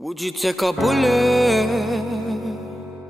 Would you take a bullet?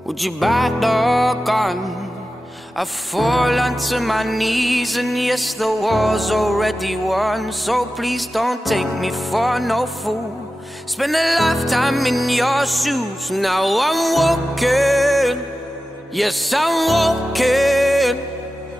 Would you buy the gun? I fall onto my knees and yes, the war's already won. So please don't take me for no fool. Spend a lifetime in your shoes. Now I'm walking. Yes, I'm walking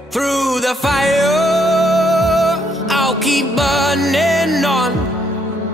Through the fire. I'll keep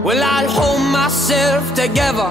well, I'll hold myself together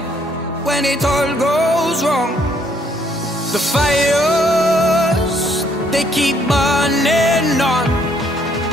when it all goes wrong. The fires, they keep burning on.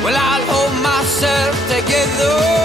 Well, I'll hold myself together.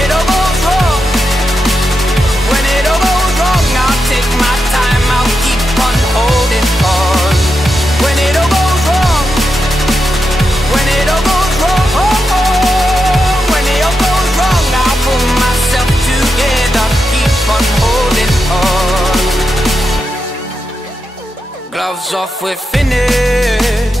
Gloves off, we're finished.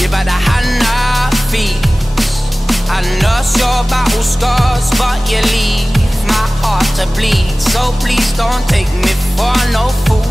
You better hand our feet. I nurse your battle scars, but you leave my heart to bleed. So please don't take me for no fool.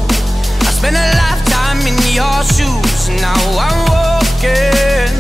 I spent a lifetime in your shoes. Now I'm walking.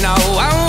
Now I'm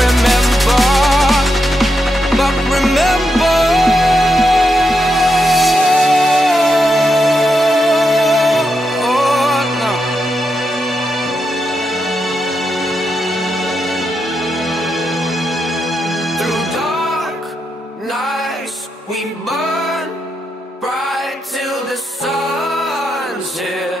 We burn bright till the sun's here,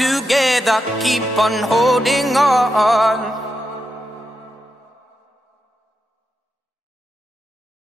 together, keep on holding on.